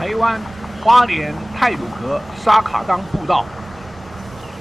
台湾花莲泰鲁阁沙卡当步道，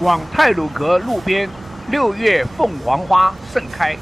往泰鲁阁路边，六月凤凰花盛开。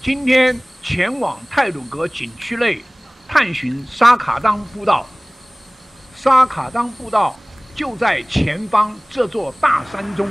今天前往泰鲁阁景区内探寻沙卡当步道。沙卡当步道就在前方这座大山中，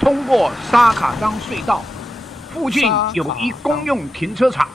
通过沙卡当隧道，附近有一公用停车场。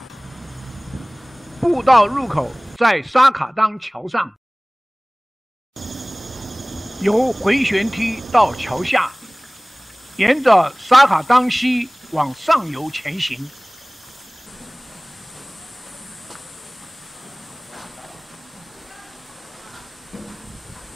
步道入口在沙卡当桥上。由回旋梯到桥下，沿着沙卡当溪往上游前行，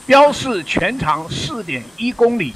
标示全长四点一公里，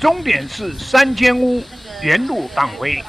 终点是三间屋原路返回，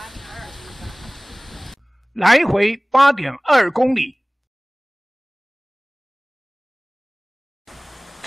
来回八点二公里。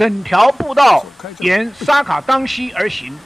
整条步道沿沙卡当溪而行。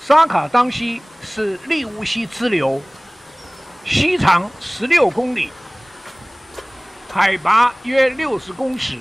沙卡当溪是利乌溪支流，溪长十六公里，海拔约六十公尺，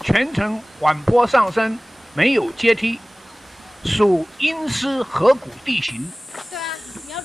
全程缓坡上升，没有阶梯，属阴湿河谷地形。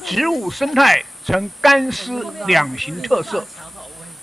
植物生态呈干湿两型特色，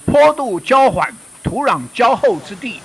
坡度较缓，土壤较厚之地。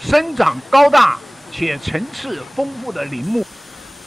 生长高大且层次丰富的林木，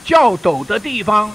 较陡的地方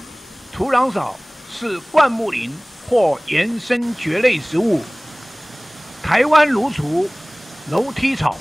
土壤少，是灌木林或延伸蕨类植物。台湾芦竹、楼梯草，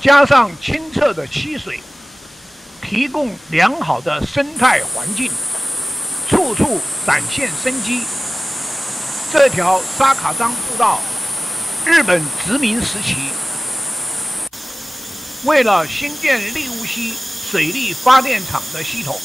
加上清澈的溪水，提供良好的生态环境，处处展现生机。这条沙卡章步道，日本殖民时期。为了新建利乌溪水利发电厂的系统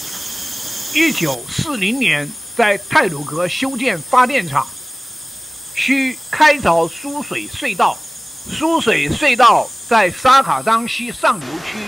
，1940年在泰鲁阁修建发电厂，需开凿输水隧道。输水隧道在沙卡当溪上游区，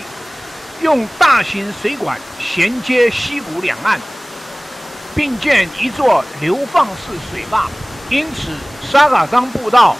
用大型水管衔接溪谷两岸，并建一座流放式水坝。因此，沙卡当步道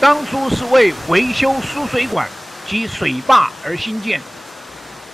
当初是为维修输水管。及水坝而兴建。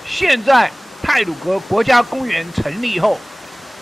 现在泰鲁格国家公园成立后，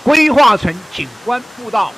规划成景观步道。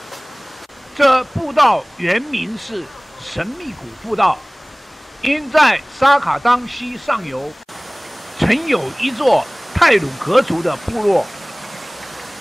这步道原名是神秘谷步道，因在沙卡当溪上游曾有一座泰鲁格族的部落，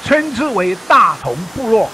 称之为大同部落，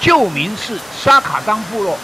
旧名是沙卡当部落。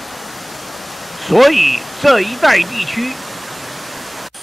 所以这一带地区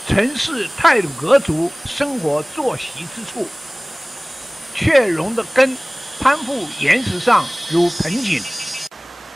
曾是泰鲁格族生活作息之处。雀榕的根攀附岩石上如盆景。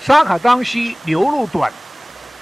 沙卡当溪流路短，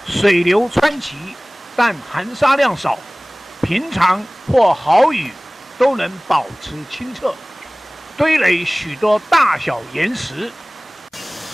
水流湍急，但含沙量少，平常或好雨都能保持清澈。堆垒许多大小岩石，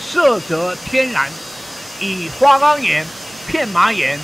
色泽天然，以花岗岩。片麻岩、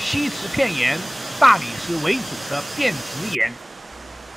锡瓷片岩、大理石为主的变质岩，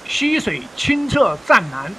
溪水清澈湛蓝，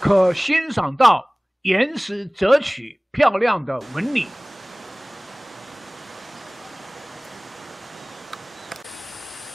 可欣赏到岩石折曲漂亮的纹理。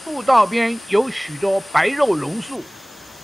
步道边有许多白肉榕树，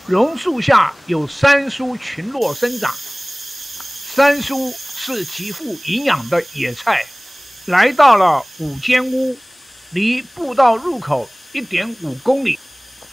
榕树下有山苏群落生长。山苏是极富营养的野菜。来到了五间屋，离步道入口一点五公里。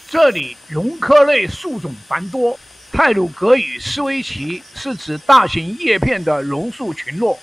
这里榕科类树种繁多。泰鲁格语斯维奇是指大型叶片的榕树群落，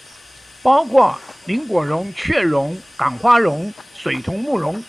包括林果榕、雀榕、港花榕、水桐木榕，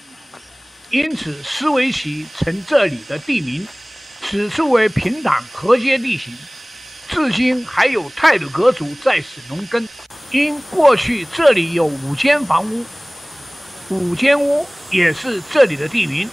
因此斯维奇成这里的地名。此处为平坦河阶地形，至今还有泰鲁格族在此农耕。因过去这里有五间房屋，五间屋也是这里的地名。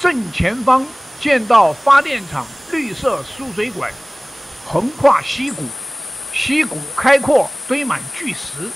正前方见到发电厂绿色输水管，横跨溪谷，溪谷开阔，堆满巨石，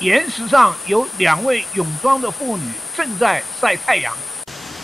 岩石上有两位泳装的妇女正在晒太阳，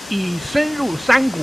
已深入山谷。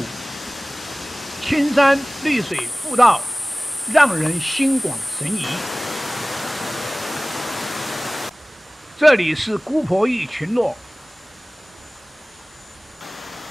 青山绿水步道，让人心广神怡。这里是姑婆峪群落，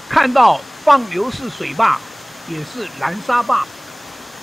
看到放流式水坝，也是南沙坝，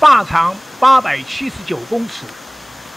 坝长八百七十九公尺。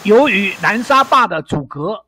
由于南沙坝的阻隔，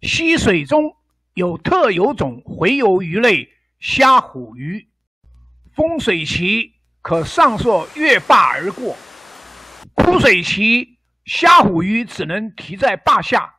溪水中有特有种洄游鱼类虾虎鱼，丰水期可上溯越坝而过，枯水期虾虎鱼只能停在坝下。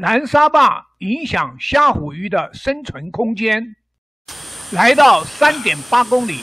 南沙坝影响虾虎鱼的生存空间。来到三点八公里，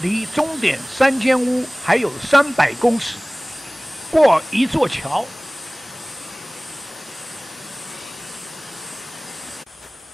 离终点三间屋还有三百公尺。过一座桥，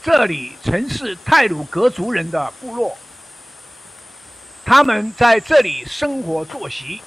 这里曾是泰鲁格族人的部落，他们在这里生活作息。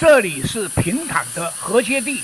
这里是平坦的河阶地。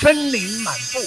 森林满布，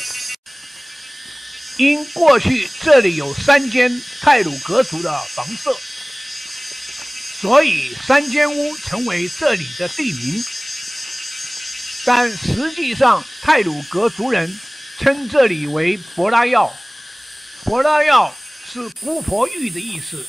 因过去这里有三间泰鲁格族的房舍，所以三间屋成为这里的地名。但实际上，泰鲁格族人称这里为博拉耀，博拉耀是姑婆峪的意思。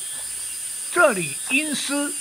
这里阴湿，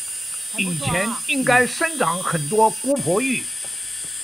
以前应该生长很多姑婆峪。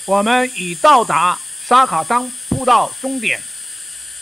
我们已到达。扎卡当步到终点，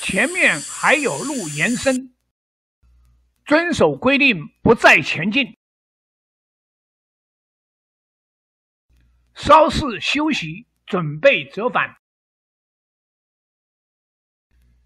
前面还有路延伸，遵守规定，不再前进。稍事休息，准备折返。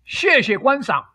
谢谢观赏。